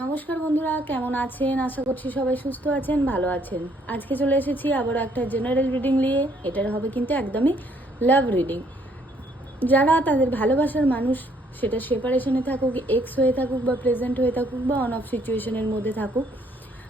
নমস্কার বন্ধুরা, কেমন আছেন? আশা করছি সবাই সুস্থ আছেন, ভালো আছেন। আজকে চলে এসেছি আবারও একটা জেনারেল রিডিং নিয়ে। এটার হবে কিন্তু একদমই লাভ রিডিং যারা তাদের ভালোবাসার মানুষ, সেটা সেপারেশনে থাকুক এক্স হয়ে থাকুক বা প্রেজেন্ট হয়ে থাকুক বা অন অফ সিচুয়েশনের মধ্যে থাকুক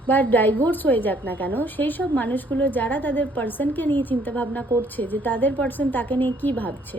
বা ডাইভোর্স হয়ে যাক না কেন, সেই সব মানুষগুলো যারা তাদের পার্সনকে নিয়ে চিন্তাভাবনা করছে যে তাদের পার্সন তাকে নিয়ে কি ভাবছে,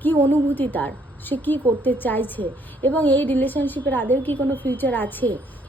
কি অনুভূতি তার সে কি করতে চাইছে? এবং এই রিলেশনশিপের আদেও কি কোনো ফিউচার আছে?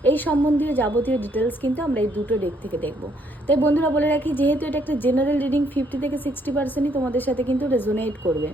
এই সম্বন্ধীয় যাবতীয় ডিটেলস কিন্তু আমরা এই দুটো ডেক থেকে দেখব। তাই বন্ধুরা বলে রাখি, যেহেতু এটা একটা জেনারেল রিডিং ফিফটি থেকে সিক্সটি পার্সেন্টই তোমাদের সাথে কিন্তু রেজোনেট করবে।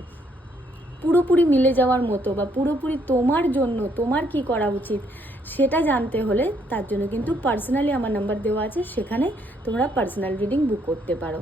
পুরোপুরি মিলে যাওয়ার মতো বা পুরোপুরি তোমার জন্য তোমার কি করা উচিত সেটা জানতে হলে তার জন্য কিন্তু পার্সোনালি আমার নাম্বার দেওয়া আছে, সেখানে তোমরা পার্সোনাল রিডিং বুক করতে পারো।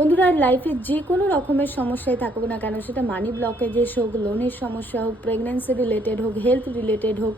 বন্ধুরা লাইফে যে কোনো রকমের সমস্যায় থাকুক না কেন, সেটা মানি ব্লকেজেস হোক লোনের সমস্যা হোক প্রেগনেন্সি রিলেটেড হোক হেলথ রিলেটেড হোক,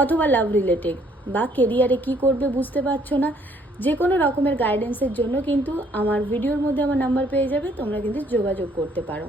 অথবা লাভ রিলেটেড বা কেরিয়ারে কি করবে বুঝতে পারছ না, যে কোনো রকমের গাইডেন্সের জন্য কিন্তু আমার ভিডিওর মধ্যে আমার নাম্বার পেয়ে যাবে, তোমরা কিন্তু যোগাযোগ করতে পারো।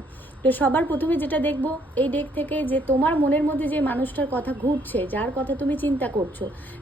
তো সবার প্রথমে যেটা দেখব, এই ডেক থেকে যে তোমার মনের মধ্যে যে মানুষটার কথা ঘুরছে, যার কথা তুমি চিন্তা করছ,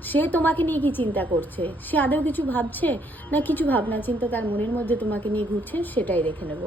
সে তোমাকে নিয়ে কি চিন্তা করছে? সে আদৌ কিছু ভাবছে? না কিছু ভাবনা চিন্তা তার মনের মধ্যে তোমাকে নিয়ে ঘুরছে, সেটাই দেখে নেব।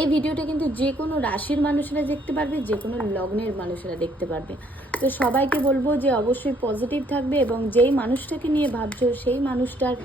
এই ভিডিওটা কিন্তু যে কোনো রাশির মানুষেরা দেখতে পারবে, যে কোনো লগ্নের মানুষেরা দেখতে পারবে। তো সবাইকে বলব যে অবশ্যই পজিটিভ থাকবে এবং যেই মানুষটাকে নিয়ে ভাবছ, সেই মানুষটার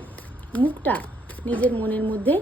মুখটা নিজের মনের মধ্যে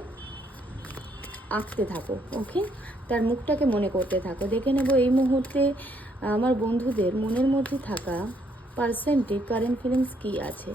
আঁকতে থাকো ওকে তার মুখটাকে মনে করতে থাকো। দেখে নেব এই মুহূর্তে আমার বন্ধুদের মনের মধ্যে থাকা পার্সেন্টে কারেন্ট ফিলিংস কি আছে?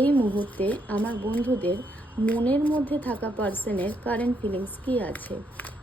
এই মুহূর্তে আমার বন্ধুদের মনের মধ্যে থাকা পার্সনের কারেন্ট ফিলিংস কি আছে?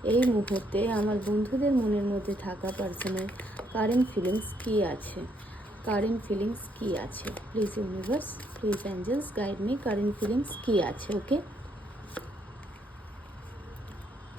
এই মুহূর্তে আমার বন্ধুদের মনের মধ্যে থাকা পার্সনের কারেন্ট ফিলিংস কি আছে? কারেন্ট ফিলিংস কি আছে? Please universe please angels guide me current feelings কি আছে okay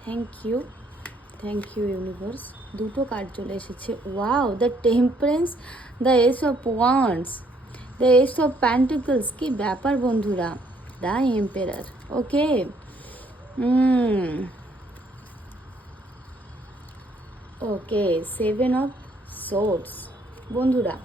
thank you thank you universe দুটো কার্ড চলে এসেছে। Wow the temperance the ace of wands the ace of pentacles কি ব্যাপার বন্ধুরা? The emperor okay okay seven of swords বন্ধুরা,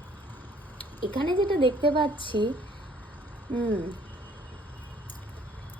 এখানে যেটা দেখতে পাচ্ছি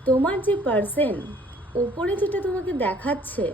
তোমার যে পার্সন ওপরে যেটা তোমাকে দেখাচ্ছে,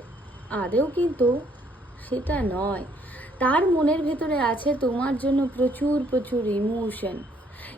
আদেও কিন্তু সেটা নয়। তার মনের ভেতরে আছে তোমার জন্য প্রচুর প্রচুর ইমোশন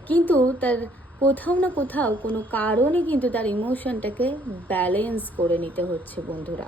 কিন্তু তার কোথাও না কোথাও কোনো কারণে কিন্তু তার ইমোশনটাকে ব্যালেন্স করে নিতে হচ্ছে বন্ধুরা।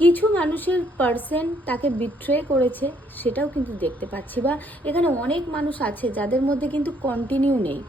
কিছু মানুষের পার্সন তাকে বিট্রে করেছে, সেটাও কিন্তু দেখতে পাচ্ছি বা এখানে অনেক মানুষ আছে যাদের মধ্যে কিন্তু কন্টিনিউ নেই।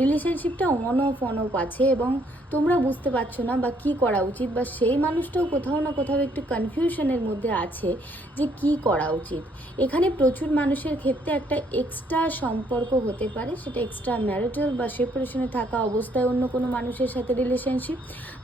রিলেশনশিপটা অন অফ অন অফ আছে এবং তোমরা বুঝতে পারছ না বা কি করা উচিত বা সেই মানুষটাও কোথাও না কোথাও একটু কনফিউশনের মধ্যে আছে যে কি করা উচিত। এখানে প্রচুর মানুষের ক্ষেত্রে একটা এক্সট্রা সম্পর্ক হতে পারে, সেটা এক্সট্রা ম্যারিটাল বা সেপারেশনে থাকা অবস্থায় অন্য কোনো মানুষের সাথে রিলেশনশিপ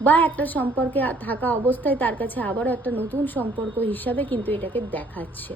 বা একটা সম্পর্কে থাকা অবস্থায় তার কাছে আবারও একটা নতুন সম্পর্ক হিসাবে কিন্তু এটাকে দেখাচ্ছে।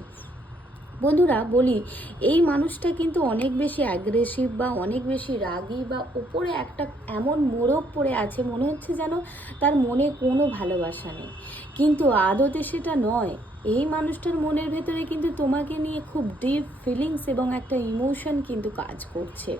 বন্ধুরা, বলি, এই মানুষটা কিন্তু অনেক বেশি অ্যাগ্রেসিভ বা অনেক বেশি রাগী বা উপরে একটা এমন মোড়ক পড়ে আছে, মনে হচ্ছে যেন তার মনে কোনো ভালোবাসা নেই। কিন্তু আদতে সেটা নয়। এই মানুষটার মনের ভেতরে কিন্তু তোমাকে নিয়ে খুব ডিপ ফিলিংস এবং একটা ইমোশন কিন্তু কাজ করছে।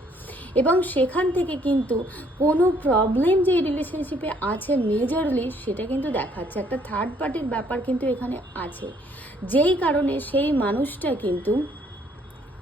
এবং সেখান থেকে কিন্তু কোনো প্রবলেম যে রিলেশনশিপে আছে মেজরলি সেটা কিন্তু দেখাচ্ছে। একটা থার্ড পার্টির ব্যাপার কিন্তু এখানে আছে। যেই কারণে সেই মানুষটা কিন্তু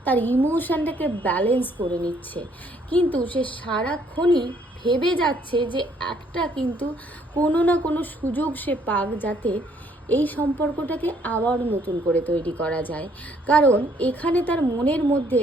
তার ইমোশনটাকে ব্যালেন্স করে নিচ্ছে। কিন্তু সে সারাক্ষণই ভেবে যাচ্ছে যে একটা কিন্তু কোনো না কোনো সুযোগ সে পাক যাতে এই সম্পর্কটাকে আবার নতুন করে তৈরি করা যায়। কারণ এখানে তার মনের মধ্যে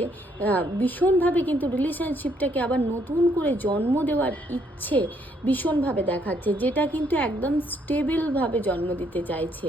ভীষণভাবে কিন্তু রিলেশনশিপটাকে আবার নতুন করে জন্ম দেওয়ার ইচ্ছে ভীষণভাবে দেখাচ্ছে, যেটা কিন্তু একদম স্টেবলভাবে জন্ম দিতে চাইছে।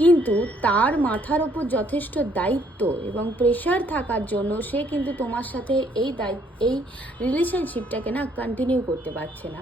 কিন্তু তার মাথার ওপর যথেষ্ট দায়িত্ব এবং প্রেশার থাকার জন্য সে কিন্তু তোমার সাথে এই দায়িত্ব এই রিলেশনশিপটাকে না কন্টিনিউ করতে পারছে না।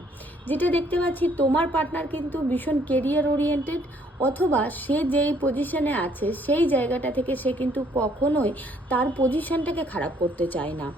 যেটা দেখতে পাচ্ছি তোমার পার্টনার কিন্তু ভীষণ কেরিয়ার ওরিয়েন্টেড অথবা সে যেই পজিশনে আছে, সেই জায়গাটা থেকে সে কিন্তু কখনোই তার পজিশনটাকে খারাপ করতে চায় না।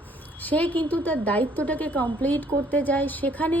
সে কিন্তু তার দায়িত্বটাকে কমপ্লিট করতে যায়। সেখানে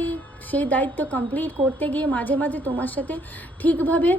সেই দায়িত্ব কমপ্লিট করতে গিয়ে মাঝে মাঝে তোমার সাথে ঠিকভাবে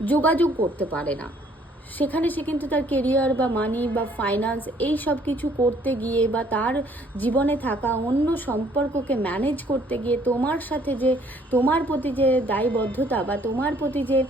যোগাযোগ করতে পারে না। সেখানে সে কিন্তু তার কেরিয়ার বা মানি বা ফাইন্যান্স এই সব কিছু করতে গিয়ে বা তার জীবনে থাকা অন্য সম্পর্ককে ম্যানেজ করতে গিয়ে তোমার সাথে যে, তোমার প্রতি যে দায়বদ্ধতা বা তোমার প্রতি যে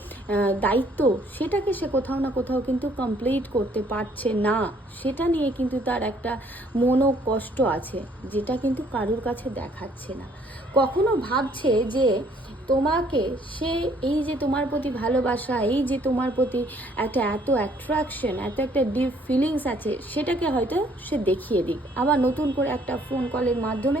দায়িত্ব সেটাকে সে কোথাও না কোথাও কিন্তু কমপ্লিট করতে পারছে না। সেটা নিয়ে কিন্তু তার একটা মনো কষ্ট আছে, যেটা কিন্তু কারোর কাছে দেখাচ্ছে না। কখনো ভাবছে যে, তোমাকে সে এই যে তোমার প্রতি ভালোবাসা, এই যে তোমার প্রতি একটা এত অ্যাট্রাকশন এত একটা ডিপ ফিলিংস আছে, সেটাকে হয়তো সে দেখিয়ে দিক। আবার নতুন করে একটা ফোন কলের মাধ্যমে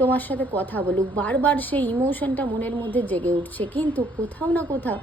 তোমার সাথে কথা বলুক। বারবার সেই ইমোশনটা মনের মধ্যে জেগে উঠছে। কিন্তু কোথাও না কোথাও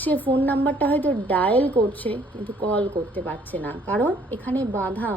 সে ফোন নাম্বারটা হয়তো ডায়াল করছে, কিন্তু কল করতে পারছে না। কারণ এখানে বাধা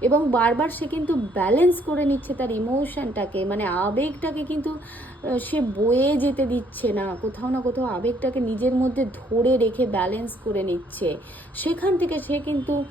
এবং বারবার সে কিন্তু ব্যালেন্স করে নিচ্ছে তার ইমোশনটাকে মানে আবেগটাকে কিন্তু সে বয়ে যেতে দিচ্ছে না। কোথাও না কোথাও আবেগটাকে নিজের মধ্যে ধরে রেখে ব্যালেন্স করে নিচ্ছে। সেখান থেকে সে কিন্তু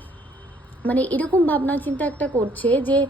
মানে এরকম ভাবনা চিন্তা একটা করছে যে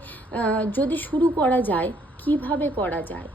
যদি শুরু করা যায়, কীভাবে করা যায়?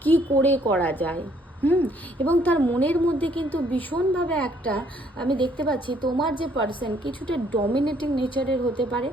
কি করে করা যায়? হুম, এবং তার মনের মধ্যে কিন্তু ভীষণভাবে একটা, আমি দেখতে পাচ্ছি তোমার যে পার্সন কিছুটা ডমিনেটিং নেচারের হতে পারে,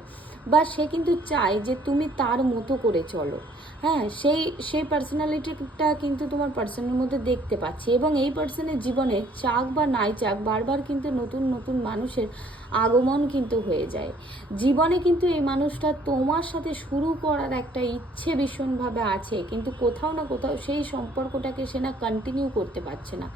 বা সে কিন্তু চায় যে তুমি তার মতো করে চলো। হ্যাঁ সেই সেই পার্সোনালিটিটা কিন্তু তোমার পার্সনের মধ্যে দেখতে পাচ্ছি এবং এই পার্সনের জীবনে চাক বা নাই চাক, বারবার কিন্তু নতুন নতুন মানুষের আগমন কিন্তু হয়ে যায়। জীবনে কিন্তু এই মানুষটা তোমার সাথে শুরু করার একটা ইচ্ছে ভীষণভাবে আছে, কিন্তু কোথাও না কোথাও সেই সম্পর্কটাকে সে না কন্টিনিউ করতে পারছে না।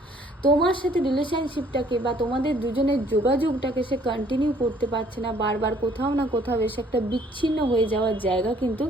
তোমার সাথে রিলেশনশিপটাকে বা তোমাদের দুজনের যোগাযোগটাকে সে কন্টিনিউ করতে পারছে না, বারবার কোথাও না কোথাও এসে একটা বিচ্ছিন্ন হয়ে যাওয়ার জায়গা কিন্তু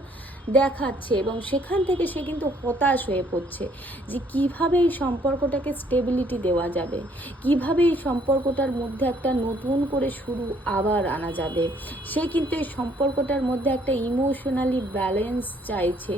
দেখাচ্ছে এবং সেখান থেকে সে কিন্তু হতাশ হয়ে পড়ছে যে কীভাবে এই সম্পর্কটাকে স্টেবিলিটি দেওয়া যাবে, কীভাবে এই সম্পর্কটার মধ্যে একটা নতুন করে শুরু আবার আনা যাবে। সে কিন্তু এই সম্পর্কটার মধ্যে একটা ইমোশনালি ব্যালেন্স চাইছে।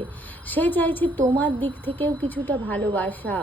সে চাইছে তোমার দিক থেকেও কিছুটা ভালোবাসা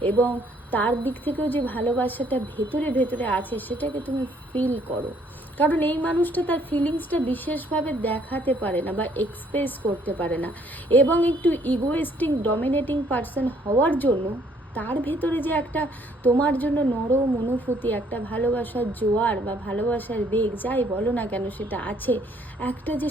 এবং তার দিক থেকেও যে ভালোবাসাটা ভেতরে ভেতরে আছে, সেটাকে তুমি ফিল করো। কারণ এই মানুষটা তার ফিলিংসটা বিশেষভাবে দেখাতে পারে না বা এক্সপ্রেস করতে পারে না। এবং একটু ইগোয়েস্টিং ডমিনেটিং পার্সন হওয়ার জন্য তার ভেতরে যে একটা তোমার জন্য নরম অনুভূতি, একটা ভালোবাসার জোয়ার বা ভালোবাসার বেগ, যাই বলো না কেন সেটা আছে, একটা যে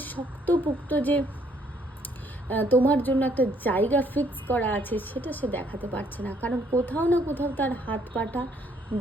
শক্তপোক্ত যে তোমার জন্য একটা জায়গা ফিক্স করা আছে, সেটা সে দেখাতে পারছে না। কারণ কোথাও না কোথাও তার হাত পাটা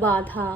বাধা।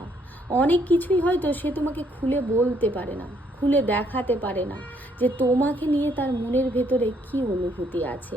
অনেক কিছুই হয়তো সে তোমাকে খুলে বলতে পারে না, খুলে দেখাতে পারে না যে তোমাকে নিয়ে তার মনের ভেতরে কি অনুভূতি আছে।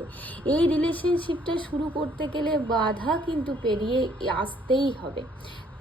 এই রিলেশনশিপটা শুরু করতে গেলে বাধা কিন্তু পেরিয়ে আসতেই হবে।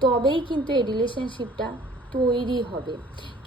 তবেই কিন্তু এই রিলেশনশিপটা তৈরি হবে।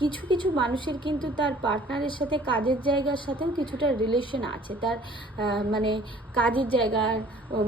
কিছু কিছু মানুষের কিন্তু তার পার্টনারের সাথে কাজের জায়গার সাথেও কিছুটা রিলেশন আছে। তার মানে কাজের জায়গার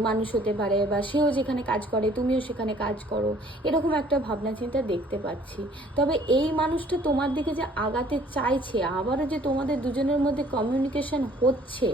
মানুষ হতে পারে বা সেও যেখানে কাজ করে, তুমিও সেখানে কাজ করো, এরকম একটা ভাবনা চিন্তা দেখতে পাচ্ছি। তবে এই মানুষটা তোমার দিকে যে আগাতে চাইছে, আবারও যে তোমাদের দুজনের মধ্যে কমিউনিকেশন হচ্ছে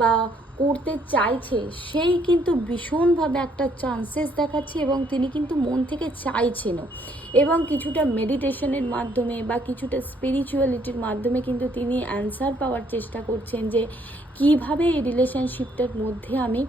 বা করতে চাইছে, সেই কিন্তু ভীষণভাবে একটা চান্সেস দেখাচ্ছে এবং তিনি কিন্তু মন থেকে চাইছেনও। এবং কিছুটা মেডিটেশনের মাধ্যমে বা কিছুটা স্পিরিচুয়ালিটির মাধ্যমে কিন্তু তিনি অ্যান্সার পাওয়ার চেষ্টা করছেন যে, কীভাবে এই রিলেশনশিপটার মধ্যে আমি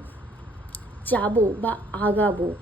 যাব বা আগাবো।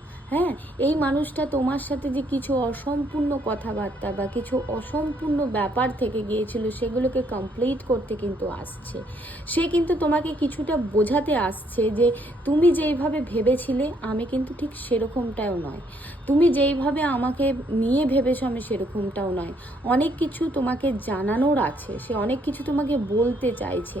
হ্যাঁ এই মানুষটা তোমার সাথে যে কিছু অসম্পূর্ণ কথাবার্তা বা কিছু অসম্পূর্ণ ব্যাপার থেকে গিয়েছিল, সেগুলোকে কমপ্লিট করতে কিন্তু আসছে। সে কিন্তু তোমাকে কিছুটা বোঝাতে আসছে যে তুমি যেইভাবে ভেবেছিলে, আমি কিন্তু ঠিক সেরকমটাও নয়। তুমি যেইভাবে আমাকে নিয়ে ভেবেছো, আমি সেরকমটাও নয়। অনেক কিছু তোমাকে জানানোর আছে, সে অনেক কিছু তোমাকে বলতে চাইছে।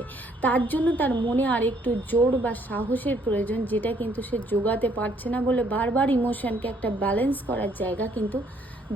তার জন্য তার মনে আর একটু জোর বা সাহসের প্রয়োজন, যেটা কিন্তু সে যোগাতে পারছে না বলে বারবার ইমোশনকে একটা ব্যালেন্স করার জায়গা কিন্তু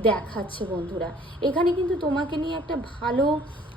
দেখাচ্ছে বন্ধুরা। এখানে কিন্তু তোমাকে নিয়ে একটা ভালো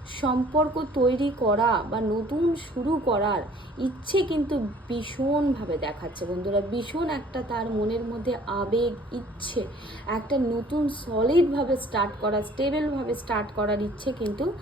সম্পর্ক তৈরি করা বা নতুন শুরু করার ইচ্ছে কিন্তু ভীষণভাবে দেখাচ্ছে বন্ধুরা। ভীষণ একটা তার মনের মধ্যে আবেগ, ইচ্ছে, একটা নতুন সলিডভাবে স্টার্ট করা স্টেবলভাবে স্টার্ট করার ইচ্ছে কিন্তু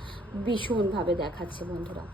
ভীষণভাবে দেখাচ্ছে বন্ধুরা।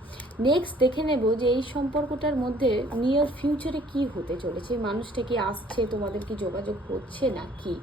নেক্সট দেখে নেব যে এই সম্পর্কটার মধ্যে নিয়ার ফিউচারে কি হতে চলেছে? মানুষটা কি আসছে? তোমাদের কি যোগাযোগ হচ্ছে না কি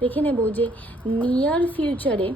দেখে নেব যে নিয়ার ফিউচারে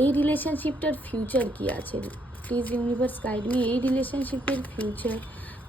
এই রিলেশনশিপটার ফিউচার কি আছে? প্লিজ ইউনিভার্স গাইড মি এই রিলেশনশিপের ফিউচার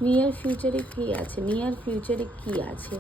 নিয়ার ফিউচারে কি আছে? নিয়ার ফিউচারে কি আছে?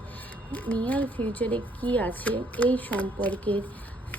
নিয়ার ফিউচারে কি আছে? এই সম্পর্কের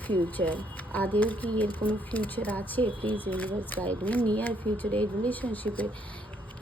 ফিউচার আদেও কি এর কোনো ফিউচার আছে? Please universe guide me near ফিউচারে এই রিলেশনশিপের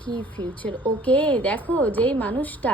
কি ফিউচার ওকে দেখো, যেই মানুষটা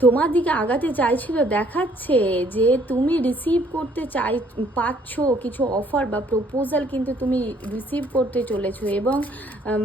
তোমার দিকে আগাতে চাইছিল, দেখাচ্ছে যে তুমি রিসিভ করতে চাই, পাচ্ছ কিছু অফার বা প্রপোজাল কিন্তু তুমি রিসিভ করতে চলেছো এবং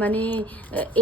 মানে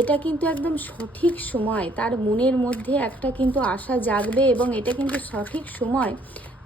এটা কিন্তু একদম সঠিক সময়। তার মনের মধ্যে একটা কিন্তু আশা জাগবে এবং এটা কিন্তু সঠিক সময়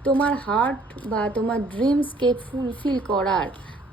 তোমার হার্ট বা তোমার ড্রিমসকে ফুলফিল করার।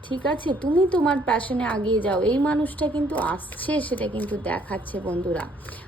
ঠিক আছে, তুমি তোমার প্যাশনে আগিয়ে যাও। এই মানুষটা কিন্তু আসছে, সেটা কিন্তু দেখাচ্ছে বন্ধুরা।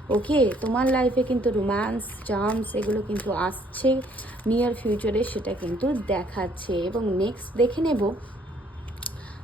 ওকে, তোমার লাইফে কিন্তু রোম্যান্স চার্মস এগুলো কিন্তু আসছে নিয়ার ফিউচারে সেটা কিন্তু দেখাচ্ছে। এবং নেক্সট দেখে নেব।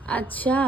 আচ্ছা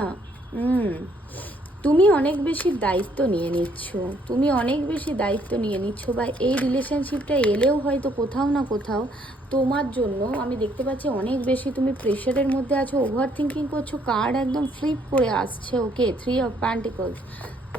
তুমি অনেক বেশি দায়িত্ব নিয়ে নিচ্ছ। তুমি অনেক বেশি দায়িত্ব নিয়ে নিচ্ছ বা এই রিলেশনশিপটা এলেও হয়তো কোথাও না কোথাও তোমার জন্য আমি দেখতে পাচ্ছি অনেক বেশি তুমি প্রেশারের মধ্যে আছো ওভার থিঙ্কিং করছ কার্ড একদম ফ্লিপ করে আসছে okay three of pentacles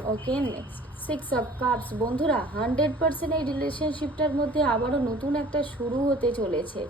okay next six of cups বন্ধুরা হান্ড্রেড পার্সেন্ট এই রিলেশনশিপটার মধ্যে আবারও নতুন একটা শুরু হতে চলেছে।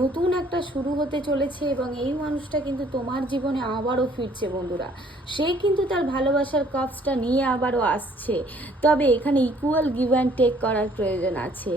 নতুন একটা শুরু হতে চলেছে এবং এই মানুষটা কিন্তু তোমার জীবনে আবারও ফিরছে বন্ধুরা। সে কিন্তু তার ভালোবাসার কাপসটা নিয়ে আবারও আসছে। তবে এখানে ইকুয়াল গিভ অ্যান্ড টেক করার প্রয়োজন আছে।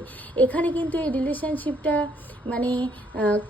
এখানে কিন্তু এই রিলেশনশিপটা মানে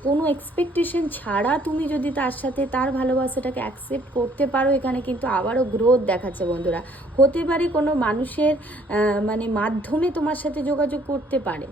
কোনো এক্সপেকটেশন ছাড়া তুমি যদি তার সাথে তার ভালোবাসাটাকে অ্যাকসেপ্ট করতে পারো, এখানে কিন্তু আবারও গ্রোথ দেখাচ্ছে বন্ধুরা। হতে পারে কোনো মানুষের মানে মাধ্যমে তোমার সাথে যোগাযোগ করতে পারে।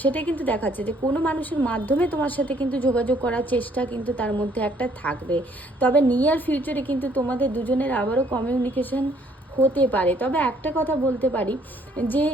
সেটা কিন্তু দেখাচ্ছে যে কোনো মানুষের মাধ্যমে তোমার সাথে কিন্তু যোগাযোগ করার চেষ্টা কিন্তু তার মধ্যে একটা থাকবে। তবে নিয়ার ফিউচারে কিন্তু তোমাদের দুজনের আবারও কমিউনিকেশন হতে পারে। তবে একটা কথা বলতে পারি যে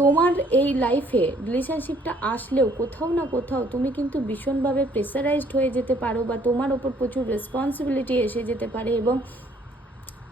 তোমার এই লাইফে রিলেশনশিপটা আসলেও কোথাও না কোথাও তুমি কিন্তু ভীষণভাবে প্রেসারাইজড হয়ে যেতে পারো বা তোমার ওপর প্রচুর রেসপন্সিবিলিটি এসে যেতে পারে এবং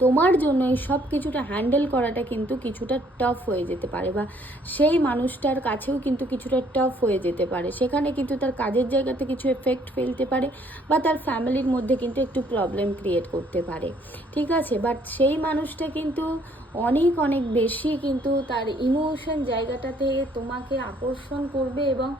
তোমার জন্য এই সব কিছুটা হ্যান্ডেল করাটা কিন্তু কিছুটা টাফ হয়ে যেতে পারে বা সেই মানুষটার কাছেও কিন্তু কিছুটা টাফ হয়ে যেতে পারে। সেখানে কিন্তু তার কাজের জায়গাতে কিছু এফেক্ট ফেলতে পারে বা তার ফ্যামিলির মধ্যে কিন্তু একটু প্রবলেম ক্রিয়েট করতে পারে। ঠিক আছে? বাট সেই মানুষটা কিন্তু অনেক অনেক বেশি কিন্তু তার ইমোশন জায়গাটাতে তোমাকে আকর্ষণ করবে এবং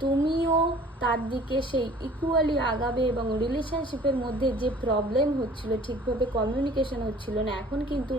তুমিও তার দিকে সেই ইকুয়ালি আগাবে এবং রিলেশনশিপের মধ্যে যে প্রবলেম হচ্ছিল, ঠিকভাবে কমিউনিকেশন হচ্ছিল না, এখন কিন্তু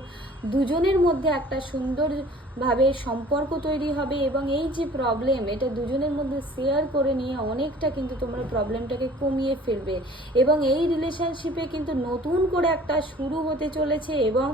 দুজনের মধ্যে একটা সুন্দরভাবে সম্পর্ক তৈরি হবে এবং এই যে প্রবলেম এটা দুজনের মধ্যে শেয়ার করে নিয়ে অনেকটা কিন্তু তোমরা প্রবলেমটাকে কমিয়ে ফেলবে এবং এই রিলেশনশিপে কিন্তু নতুন করে একটা শুরু হতে চলেছে এবং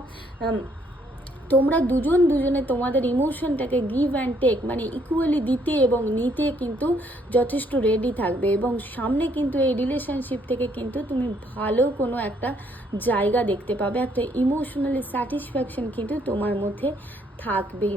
তোমরা দুজন দুজনে তোমাদের ইমোশনটাকে গিভ অ্যান্ড টেক মানে ইকুয়ালি দিতে এবং নিতে কিন্তু যথেষ্ট রেডি থাকবে এবং সামনে কিন্তু এই রিলেশনশিপ থেকে কিন্তু তুমি ভালো কোনো একটা জায়গা দেখতে পাবে, একটা ইমোশনালি স্যাটিসফ্যাকশন কিন্তু তোমার মধ্যে থাকবে।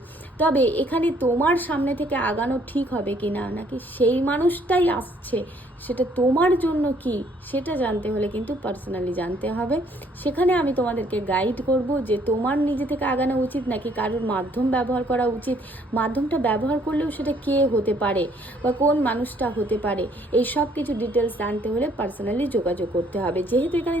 তবে এখানে তোমার সামনে থেকে আগানো ঠিক হবে কি না নাকি সেই মানুষটাই আসছে সেটা তোমার জন্য কি সেটা জানতে হলে কিন্তু পার্সোনালি জানতে হবে। সেখানে আমি তোমাদেরকে গাইড করব যে তোমার নিজে থেকে আগানো উচিত নাকি কারোর মাধ্যম ব্যবহার করা উচিত। মাধ্যমটা ব্যবহার করলেও সেটা কে হতে পারে বা কোন মানুষটা হতে পারে, এই সব কিছু ডিটেলস জানতে হলে পার্সোনালি যোগাযোগ করতে হবে। যেহেতু এখানে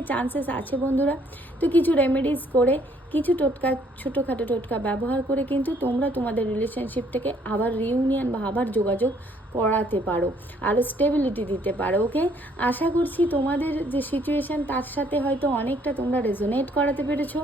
চান্সেস আছে বন্ধুরা, তো কিছু রেমেডিস করে, কিছু টোটকা, ছোটোখাটো টোটকা ব্যবহার করে কিন্তু তোমরা তোমাদের রিলেশনশিপটাকে আবার রিউনিয়ন বা আবার যোগাযোগ করাতে পারো আরও স্টেবিলিটি দিতে পারো ওকে আশা করছি তোমাদের যে সিচুয়েশান তার সাথে হয়তো অনেকটা তোমরা রেজোনেট করাতে পেরেছ।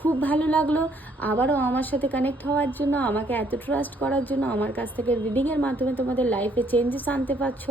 খুব ভালো লাগল। আবারও আমার সাথে কানেক্ট হওয়ার জন্য, আমাকে এত ট্রাস্ট করার জন্য, আমার কাছ থেকে রিডিংয়ের মাধ্যমে তোমাদের লাইফে চেঞ্জেস আনতে পারছ।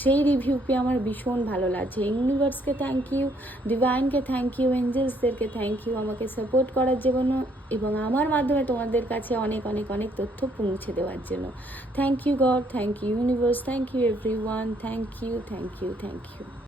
সেই রিভিউ পেয়ে আমার ভীষণ ভালো লাগছে। ইউনিভার্সকে থ্যাংক ইউ ডিভাইনকে থ্যাংক ইউ এঞ্জেলসদেরকে থ্যাংক ইউ আমাকে সাপোর্ট করার জন্য এবং আমার মাধ্যমে তোমাদের কাছে অনেক অনেক অনেক তথ্য পৌঁছে দেওয়ার জন্য। Thank you God thank you universe thank you everyone thank you thank you thank you